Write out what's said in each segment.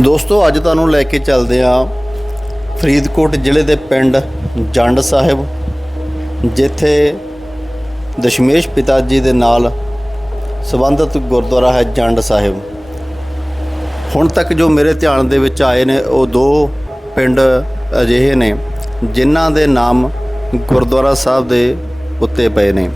ਦੋਸਤੋ, ਅੱਜ ਤੁਹਾਨੂੰ ਲੈ ਕੇ ਚੱਲਦੇ ਆ ਫਰੀਦਕੋਟ ਜ਼ਿਲ੍ਹੇ ਦੇ ਪਿੰਡ ਜੰਡ ਸਾਹਿਬ, ਜਿੱਥੇ ਦਸ਼ਮੇਸ਼ ਪਿਤਾ ਜੀ ਦੇ ਨਾਲ ਸੰਬੰਧਿਤ ਗੁਰਦੁਆਰਾ ਹੈ ਜੰਡ ਸਾਹਿਬ। ਹੁਣ ਤੱਕ ਜੋ ਮੇਰੇ ਧਿਆਨ ਦੇ ਵਿੱਚ ਆਏ ਨੇ, ਉਹ ਦੋ ਪਿੰਡ ਅਜਿਹੇ ਨੇ, ਜਿਨ੍ਹਾਂ ਦੇ ਨਾਮ ਗੁਰਦੁਆਰਾ ਸਾਹਿਬ ਦੇ ਉੱਤੇ ਪਏ ਨੇ।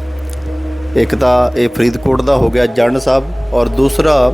ਇੱਕ ਤਾਂ ਇਹ ਫਰੀਦਕੋਟ ਦਾ ਹੋ ਗਿਆ ਜੰਡ ਸਾਹਿਬ ਔਰ ਦੂਸਰਾ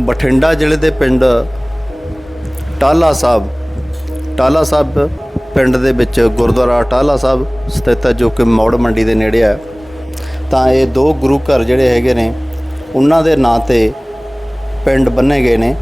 ਬਠਿੰਡਾ ਜ਼ਿਲ੍ਹੇ ਦੇ ਪਿੰਡ ਟਾਲਾ ਸਾਹਿਬ ਟਾਲਾ ਸਾਹਿਬ ਪਿੰਡ ਦੇ ਵਿੱਚ ਗੁਰਦੁਆਰਾ ਟਾਲਾ ਸਾਹਿਬ ਸਥਿਤ ਹੈ, ਜੋ ਕਿ ਮੌੜ ਮੰਡੀ ਦੇ ਨੇੜੇ ਹੈ। ਤਾਂ ਇਹ ਦੋ ਗੁਰੂ ਘਰ ਜਿਹੜੇ ਹੈਗੇ ਨੇ, ਉਹਨਾਂ ਦੇ ਨਾਂ ਤੇ ਪਿੰਡ ਬੰਨੇ ਗਏ ਨੇ।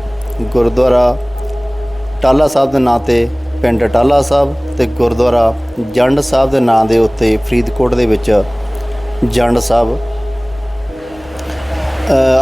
ਗੁਰਦੁਆਰਾ ਟਾਲਾ ਸਾਹਿਬ ਦੇ ਨਾਂ ਤੇ ਪਿੰਡ ਟਾਲਾ ਸਾਹਿਬ ਤੇ ਗੁਰਦੁਆਰਾ ਜੰਡ ਸਾਹਿਬ ਦੇ ਨਾਂ ਦੇ ਉੱਤੇ ਫਰੀਦਕੋਟ ਦੇ ਵਿੱਚ ਜੰਡ ਸਾਹਿਬ।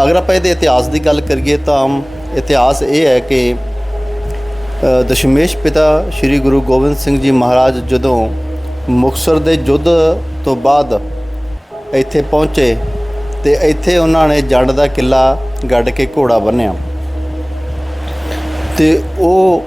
ਅਗਰ ਆਪਾਂ ਇਹਦੇ ਇਤਿਹਾਸ ਦੀ ਗੱਲ ਕਰੀਏ ਤਾਂ ਇਤਿਹਾਸ ਇਹ ਹੈ ਕਿ ਦਸ਼ਮੇਸ਼ ਪਿਤਾ ਸ੍ਰੀ ਗੁਰੂ ਗੋਬਿੰਦ ਸਿੰਘ ਜੀ ਮਹਾਰਾਜ ਜਦੋਂ ਮੁਕਤਸਰ ਦੇ ਯੁੱਧ ਤੋਂ ਬਾਅਦ ਇੱਥੇ ਪਹੁੰਚੇ ਤੇ ਇੱਥੇ ਉਹਨਾਂ ਨੇ ਜੰਡ ਦਾ ਕਿਲਾ ਗੱਡ ਕੇ ਘੋੜਾ ਬੰਨਿਆ। ਤੇ ਉਹ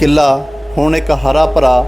ਕਿਲਾ ਹੁਣ ਇੱਕ ਹਰਾ ਭਰਾ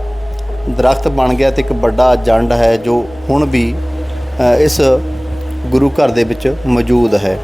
ਦਰਖਤ ਬਣ ਗਿਆ ਤੇ ਇੱਕ ਵੱਡਾ ਜੰਡ ਹੈ ਜੋ ਹੁਣ ਵੀ ਇਸ ਗੁਰੂ ਘਰ ਦੇ ਵਿੱਚ ਮੌਜੂਦ ਹੈ।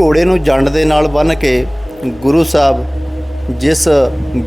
ਘੋੜੇ ਨੂੰ ਜੰਡ ਦੇ ਨਾਲ ਬੰਨ੍ਹ ਕੇ ਗੁਰੂ ਸਾਹਿਬ ਜਿਸ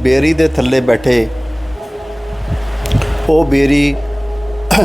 ਬੇਰੀ ਦੇ ਥੱਲੇ ਬੈਠੇ, ਉਹ ਬੇਰੀ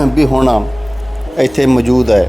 ਵੀ ਹੋਣਾ ਇੱਥੇ ਮੌਜੂਦ ਹੈ।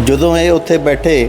ਜਦੋਂ ਇਹ ਉੱਥੇ ਬੈਠੇ,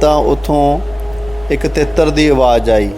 ਤਾਂ ਉੱਥੋਂ ਇੱਕ ਤਿੱਤਰ ਦੀ ਆਵਾਜ਼ ਆਈ।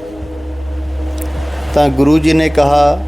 ਤਾਂ ਗੁਰੂ ਜੀ ਨੇ ਕਹਾ,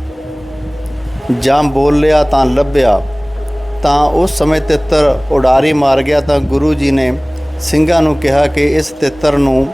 ਜਾਂ ਬੋਲਿਆ ਤਾਂ ਲੱਭਿਆ। ਤਾਂ ਉਸ ਸਮੇਂ ਤਿੱਤਰ ਉਡਾਰੀ ਮਾਰ ਗਿਆ, ਤਾਂ ਗੁਰੂ ਜੀ ਨੇ ਸਿੰਘਾਂ ਨੂੰ ਕਿਹਾ ਕਿ ਇਸ ਤਿੱਤਰ ਨੂੰ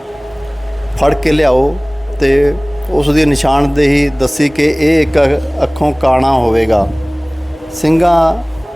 ਫੜ ਕੇ ਲਿਆਓ। ਤੇ ਉਸ ਦੀ ਨਿਸ਼ਾਨਦੇਹੀ ਦੱਸੀ ਕਿ ਇਹ ਇੱਕ ਅੱਖੋਂ ਕਾਣਾ ਹੋਵੇਗਾ। ਸਿੰਘਾਂ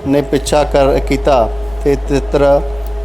ਨੇ ਪਿੱਛਾ ਕਰ ਕੀਤਾ ਤੇ ਤਿੱਤਰ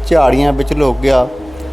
ਝਾੜੀਆਂ ਵਿੱਚ ਲੁਕ ਗਿਆ।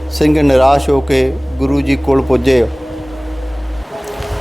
ਸਿੰਘ ਨਿਰਾਸ਼ ਹੋ ਕੇ ਗੁਰੂ ਜੀ ਕੋਲ ਪੁੱਜੇ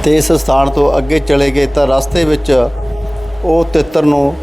ਤੇ ਇਸ ਸਥਾਨ ਤੋਂ ਅੱਗੇ ਚਲੇ ਗਏ ਤਾਂ ਰਸਤੇ ਵਿੱਚ ਉਹ ਤਿੱਤਰ ਨੂੰ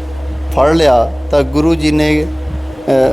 ਫੜ ਲਿਆ ਤਾਂ ਗੁਰੂ ਜੀ ਨੇ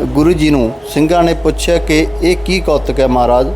ਗੁਰੂ ਜੀ ਨੂੰ ਸਿੰਘਾਂ ਨੇ ਪੁੱਛਿਆ ਕਿ ਇਹ ਕੀ ਕੌਤਕ ਹੈ ਮਹਾਰਾਜ?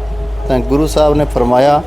ਤਾਂ ਗੁਰੂ ਸਾਹਿਬ ਨੇ ਫਰਮਾਇਆ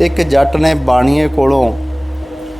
ਇੱਕ ਜੱਟ ਨੇ ਬਾਣੀਏ ਕੋਲੋਂ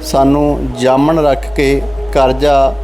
ਸਾਨੂੰ ਜਾਮਣ ਰੱਖ ਕੇ ਕਰਜ਼ਾ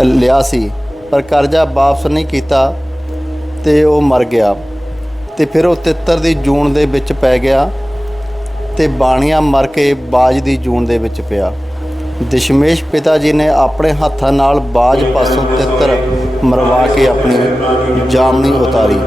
ਲਿਆ ਸੀ, ਪਰ ਕਰਜ਼ਾ ਵਾਪਸ ਨਹੀਂ ਕੀਤਾ ਤੇ ਉਹ ਮਰ ਗਿਆ ਤੇ ਫਿਰ ਉਹ ਤਿੱਤਰ ਦੀ ਜੂਨ ਦੇ ਵਿੱਚ ਪੈ ਗਿਆ ਤੇ ਬਾਣੀਆਂ ਮਰ ਕੇ ਬਾਜ ਦੀ ਜੂਨ ਦੇ ਵਿੱਚ ਪਿਆ। ਦਸ਼ਮੇਸ਼ ਪਿਤਾ ਜੀ ਨੇ ਆਪਣੇ ਹੱਥਾਂ ਨਾਲ ਬਾਜ ਪਾਸੋਂ ਤਿੱਤਰ ਮਰਵਾ ਕੇ ਆਪਣੀ ਜਾਮਣੀ ਉਤਾਰੀ।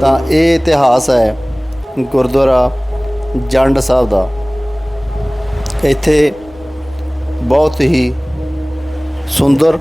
ਤਾਂ ਇਹ ਇਤਿਹਾਸ ਹੈ ਗੁਰਦੁਆਰਾ ਜੰਡ ਸਾਹਿਬ ਦਾ। ਇੱਥੇ ਬਹੁਤ ਹੀ ਸੁੰਦਰ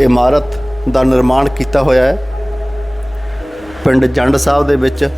ਇਮਾਰਤ ਦਾ ਨਿਰਮਾਣ ਕੀਤਾ ਹੋਇਆ ਹੈ। ਪਿੰਡ ਜੰਡ ਸਾਹਿਬ ਦੇ ਵਿੱਚ,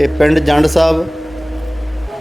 ਇਹ ਪਿੰਡ ਜੰਡ ਸਾਹਿਬ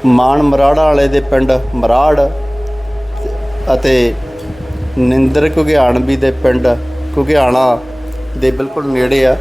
ਮਾਨ ਮਰਾੜਾ ਵਾਲੇ ਦੇ ਪਿੰਡ ਮਰਾੜ ਅਤੇ ਨਿੰਦਰ ਘੁਗਿਆਣਵੀ ਦੇ ਪਿੰਡ ਘੁਗਿਆਣਾ ਦੇ ਬਿਲਕੁਲ ਨੇੜੇ ਆ।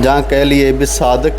ਜਾਂ ਕਹਿ ਲਈਏ ਵੀ ਸਾਦਕ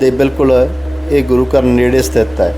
ਦੇ ਬਿਲਕੁਲ ਇਹ ਗੁਰੂ ਘਰ ਨੇੜੇ ਸਥਿਤ ਹੈ।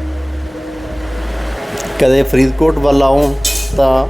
ਕਦੇ ਫਰੀਦਕੋਟ ਵੱਲ ਆਓ ਤਾਂ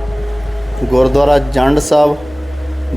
ਗੁਰਦੁਆਰਾ ਜੰਡ ਸਾਹਿਬ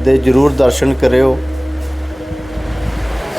ਦੇ ਜ਼ਰੂਰ ਦਰਸ਼ਨ ਕਰਿਓ।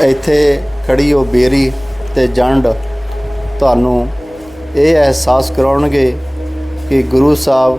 ਇੱਥੇ ਖੜੀ ਉਹ ਬੇਰੀ ਤੇ ਜੰਡ ਤੁਹਾਨੂੰ ਇਹ ਅਹਿਸਾਸ ਕਰਾਉਣਗੇ ਕਿ ਗੁਰੂ ਸਾਹਿਬ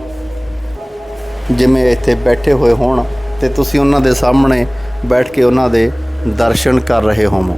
ਜਿਵੇਂ ਇੱਥੇ ਬੈਠੇ ਹੋਏ ਹੋਣ ਤੇ ਤੁਸੀਂ ਉਹਨਾਂ ਦੇ ਸਾਹਮਣੇ ਬੈਠ ਕੇ ਉਹਨਾਂ ਦੇ ਦਰਸ਼ਨ ਕਰ ਰਹੇ ਹੋਵੋ।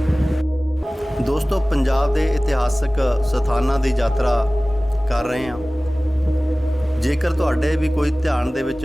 ਦੋਸਤੋ, ਪੰਜਾਬ ਦੇ ਇਤਿਹਾਸਕ ਸਥਾਨਾਂ ਦੀ ਯਾਤਰਾ ਕਰ ਰਹੇ ਹਾਂ। ਜੇਕਰ ਤੁਹਾਡੇ ਵੀ ਕੋਈ ਧਿਆਨ ਦੇ ਵਿੱਚ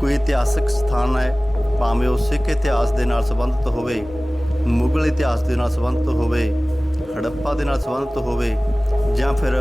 ਕੋਈ ਇਤਿਹਾਸਕ ਸਥਾਨ ਹੈ, ਭਾਵੇਂ ਉਹ ਸਿੱਖ ਇਤਿਹਾਸ ਦੇ ਨਾਲ ਸੰਬੰਧਿਤ ਹੋਵੇ, ਮੁਗਲ ਇਤਿਹਾਸ ਦੇ ਨਾਲ ਸੰਬੰਧਿਤ ਹੋਵੇ, ਹੜੱਪਾ ਦੇ ਨਾਲ ਸੰਬੰਧਿਤ ਹੋਵੇ, ਜਾਂ ਫਿਰ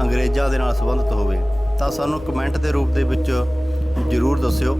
ਅੰਗਰੇਜ਼ਾਂ ਦੇ ਨਾਲ ਸੰਬੰਧਿਤ ਹੋਵੇ, ਤਾਂ ਸਾਨੂੰ ਕਮੈਂਟ ਦੇ ਰੂਪ ਦੇ ਵਿੱਚ ਜ਼ਰੂਰ ਦੱਸਿਓ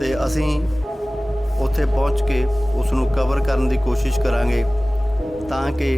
ਤੇ ਅਸੀਂ ਉੱਥੇ ਪਹੁੰਚ ਕੇ ਉਸ ਨੂੰ ਕਵਰ ਕਰਨ ਦੀ ਕੋਸ਼ਿਸ਼ ਕਰਾਂਗੇ। ਤਾਂ ਕਿ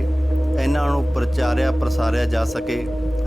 ਇਹਨਾਂ ਨੂੰ ਪ੍ਰਚਾਰਿਆ, ਪ੍ਰਸਾਰਿਆ ਜਾ ਸਕੇ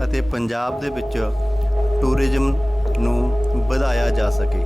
ਅਤੇ ਪੰਜਾਬ ਦੇ ਵਿੱਚ ਟੂਰਿਜ਼ਮ ਨੂੰ ਵਧਾਇਆ ਜਾ ਸਕੇ।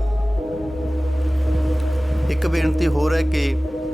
ਇੱਕ ਬੇਨਤੀ ਹੋਰ ਹੈ ਕਿ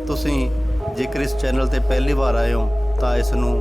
ਤੁਸੀਂ ਜੇਕਰ ਇਸ ਚੈਨਲ ਤੇ ਪਹਿਲੀ ਵਾਰ ਆਏ ਹੋ, ਤਾਂ ਇਸ ਨੂੰ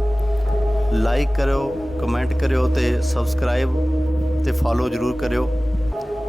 ਲਾਈਕ ਕਰਿਓ, ਕਮੈਂਟ ਕਰਿਓ ਤੇ ਸਬਸਕ੍ਰਾਈਬ ਤੇ ਫੋਲੋ ਜ਼ਰੂਰ ਕਰਿਓ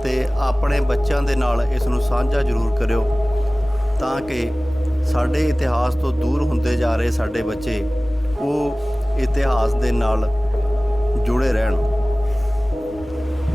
ਤੇ ਆਪਣੇ ਬੱਚਿਆਂ ਦੇ ਨਾਲ ਇਸ ਨੂੰ ਸਾਂਝਾ ਜ਼ਰੂਰ ਕਰਿਓ ਤਾਂ ਕਿ ਸਾਡੇ ਇਤਿਹਾਸ ਤੋਂ ਦੂਰ ਹੁੰਦੇ ਜਾ ਰਹੇ ਸਾਡੇ ਬੱਚੇ ਉਹ ਇਤਿਹਾਸ ਦੇ ਨਾਲ ਜੁੜੇ ਰਹਿਣ।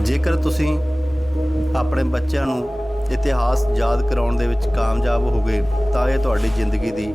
ਜੇਕਰ ਤੁਸੀਂ ਆਪਣੇ ਬੱਚਿਆਂ ਨੂੰ ਇਤਿਹਾਸ ਯਾਦ ਕਰਾਉਣ ਦੇ ਵਿੱਚ ਕਾਮਯਾਬ ਹੋਗੇ, ਤਾਂ ਇਹ ਤੁਹਾਡੀ ਜ਼ਿੰਦਗੀ ਦੀ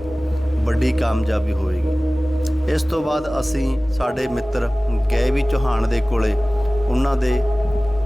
ਵੱਡੀ ਕਾਮਯਾਬੀ ਹੋਵੇਗੀ। ਇਸ ਤੋਂ ਬਾਅਦ ਅਸੀਂ ਸਾਡੇ ਮਿੱਤਰ ਗਏ ਵੀ ਚੌਹਾਨ ਦੇ ਕੋਲੇ ਉਹਨਾਂ ਦੇ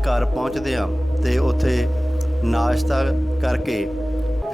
ਘਰ ਪਹੁੰਚਦੇ ਹਾਂ ਤੇ ਉੱਥੇ ਨਾਸ਼ਤਾ ਕਰਕੇ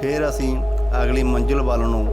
ਫਿਰ ਅਸੀਂ ਅਗਲੀ ਮੰਜ਼ਿਲ ਵੱਲ ਨੂੰ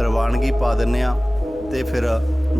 ਰਵਾਨਗੀ ਪਾ ਦਿੰਨੇ ਆ ਤੇ ਫਿਰ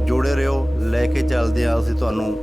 ਜੁੜੇ ਰਹੋ, ਲੈ ਕੇ ਚੱਲਦੇ ਆ ਅਸੀਂ ਤੁਹਾਨੂੰ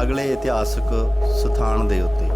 ਅਗਲੇ ਇਤਿਹਾਸਕ ਸਥਾਨ ਦੇ ਉੱਤੇ।